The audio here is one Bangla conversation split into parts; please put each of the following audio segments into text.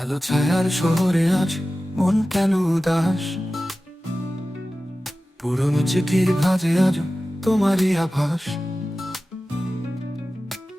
আলো ছায়ার শহরে আজ মন কেন উদাস? পুরনো চিঠির ভাজে আজ তোমারই আভাস।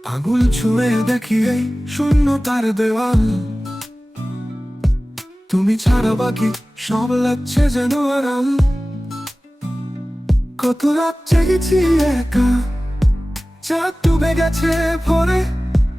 আঙুল ছুঁয়ে দেখি এই শূন্য তার দেওয়াল। তুমি ছাড়া বাকি সব লাগছে যেন আড়াল। কত রাত জেগেছি একা চাঁদ ডুবে গেছে ভরে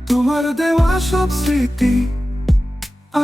তোমার দেওয়া সব স্মৃতি।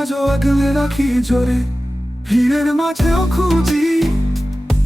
আজও আগলে রাখি জোরে। ভিড়ের মাঝেও খুঁজি।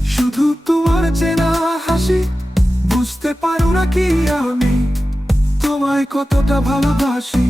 শুধু তোমার চেনা হাসি, বুঝতে পারো না কি আমি। তোমায় কতটা ভালোবাসি।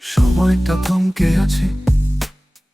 সময়টা থমকে আছে।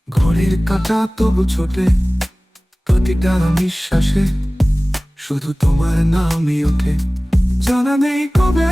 ঘড়ির কাঁটা তবু ছোটে। প্রতিটা নিঃশ্বাসে শুধু তোমার নামই ওঠে। জানা নেই কবে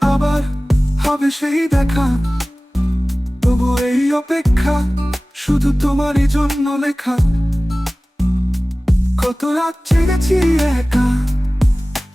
আবার হবে সেই দেখা। তবু এই অপেক্ষা শুধু তোমারই জন্য লেখা। কত রাত জেগেছি একা।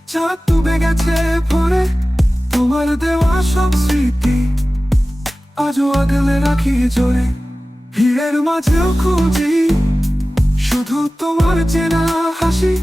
চাঁদ ডুবে গেছে ভরে তোমার দেওয়া সব স্মৃতি। আজও আগলে রাখি জোরে। ভিড়ের মাঝেও খুঁজি শুধু তোমার চেনা হাসি,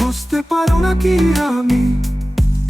বুঝতে পারো না কি আমি।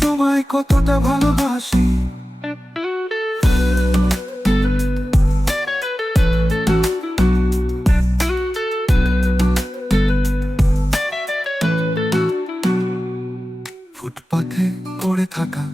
তোমায় কতটা ভালোবাসি। ফুটপাথে পড়ে থাকা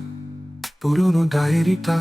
পুরনো ডায়েরিটা,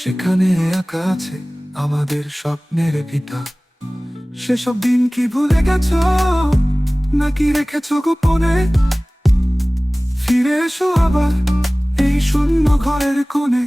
সেখানে একা আছে আমাদের স্বপ্নের ভিটা। সেসব দিন কি ভুলে গেছ? নাকি রেখেছ গোপনে? ফিরে এসো আবার এই শূন্য ঘরের কোণে।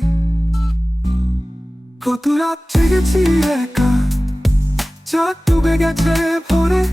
কত রাত জেগেছি একা, চাঁদ ডুবে গেছে ভরে,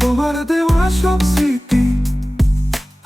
তোমার দেওয়া সব স্মৃতি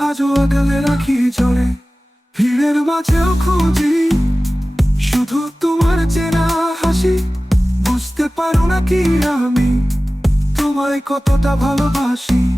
আজও আগলে রাখি জোরে। ভিড়ের মাঝেও খুঁজি, শুধু তোমার চেনা হাসি, বুঝতে পারো না কি আমি। তোমায় কতটা ভালোবাসি।